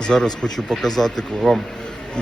Зараз хочу показати вам,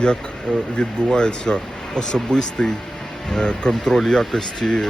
як е, відбувається особистий е, контроль якості е,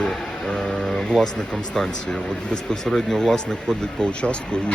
власником станції. От безпосередньо власник ходить по участку і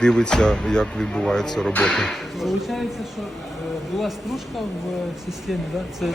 дивиться, як відбувається робота. Получається, що була стружка в системі, да? Це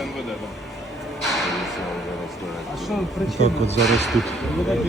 а що Так, от зараз тут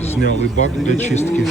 зняли бак для чистки.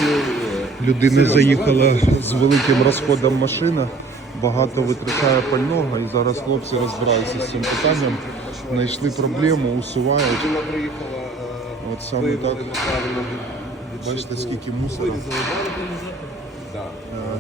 Людина заїхала з великим розходом машина, багато витрачає пального, і зараз хлопці розбираються з цим питанням. Знайшли проблему, усувають. От саме так. Бачите, скільки мусора. Е,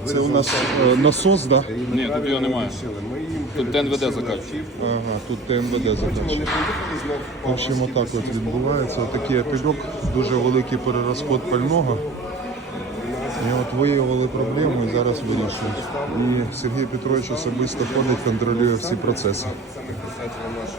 Це у нас е, насос, так? Да? Ні, тут його немає. Тут ТНВД закачує. Ага, тут ТНВД закачує. В общем, отак от відбувається. Отакий опільок, дуже великий перерозход пального. І от виявили проблему і зараз вирішують. І Сергій Петрович особисто ходить, контролює всі процеси.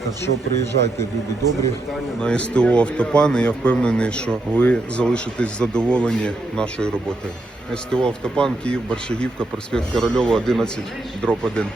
Так що приїжджайте, люди добрі, на СТО Автопан, і я впевнений, що ви залишитесь задоволені нашою роботою. СТО Автопан, Київ, Борщагівка, проспект Корольова, 11, дроп 1.